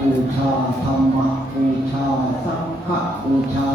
บูชาธรรมบูชา สังฆบูชา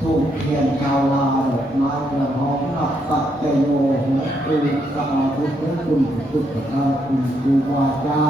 ถูกเทียนชาวลาดอกไม้กระหอมนับปัจจโยหัวปูสาธุคุณพุทธเจ้าคุณครูบาจา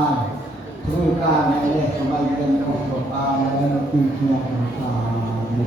ทุกการในเลสมัยเป็นของสตาและปีเทียนสาธุ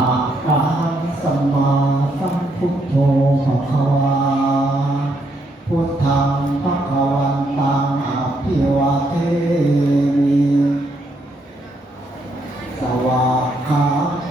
อะระหังสัมมาสัมพุทโธภะคะวา ขาโต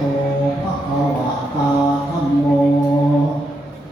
ภะคะวะตาธัมโม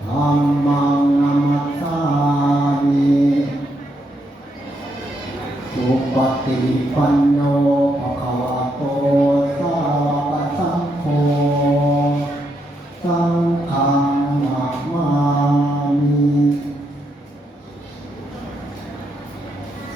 ธัมมังนามัสสามิสุปฏิปันโนภะคะวะโตสาวกสังโฆสัง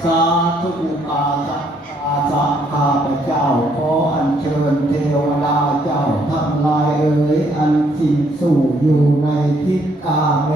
สาธุกาสักกาสักข้าพเจ้าขออัญเชิญเทวดาเจ้าทั้งหลายเอ๋ยอันสิ้นสู่อยู่ในทิศกาเม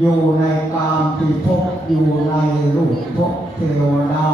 อยู่ในกามพิภพอยู่ในรูปภพเทวดา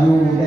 อยู่แด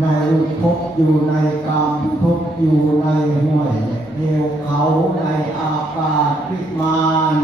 ในรูปภพอยู่ในกามพิภพอยู่ในห้วยเหวเขาในอากาศวิมาน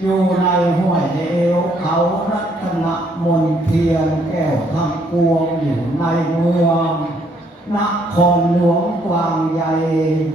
อยู่ในห้วยเหวเขารัตนมนเทียนแก้วทั้งปวงอยู่ในเมืองนครหลวงกวางใหญ่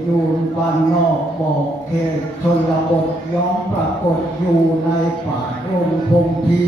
ยู่บ้านนอกบอกเขตชนบทย้อมปรากฏอยู่ในป่าดงพงพี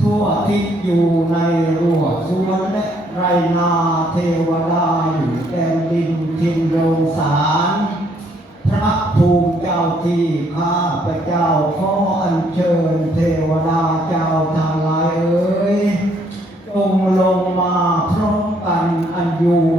ทั่วทิศอยู่ในรั้วสวนและไรนาเทวดาอยู่แดนดินทินโดงสาร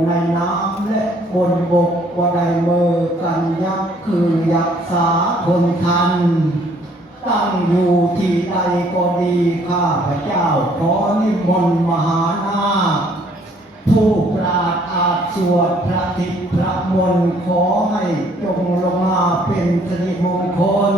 ในน้ำและบนบกว่าใดเมือกันยักษ์คือยักษ์สาคนทัน ตั้งอยู่ที่ใดก็ดีข้าพระเจ้าขอนิมนต์มหานาคผู้ปราดอาจสวดพระทิตพระมนต์ขอให้จงลงมาเป็นสิริมงคล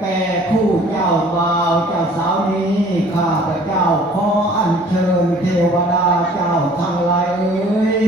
แก่ผู้เจ้าบ่าวเจ้าสาวนี้ ข้าพระเจ้าขออัญเชิญเทวดาเจ้าทั้งหลายเอ๋ย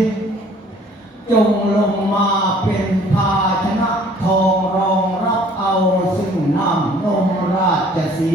จงลงมาเป็นภาชนะทองรองรับเอาซึ่งน้ำนมราชสี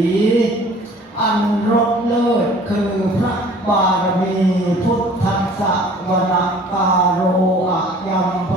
อันรสเลิศคือพระบารมีพุทธัสสะวนการโรอะยัมป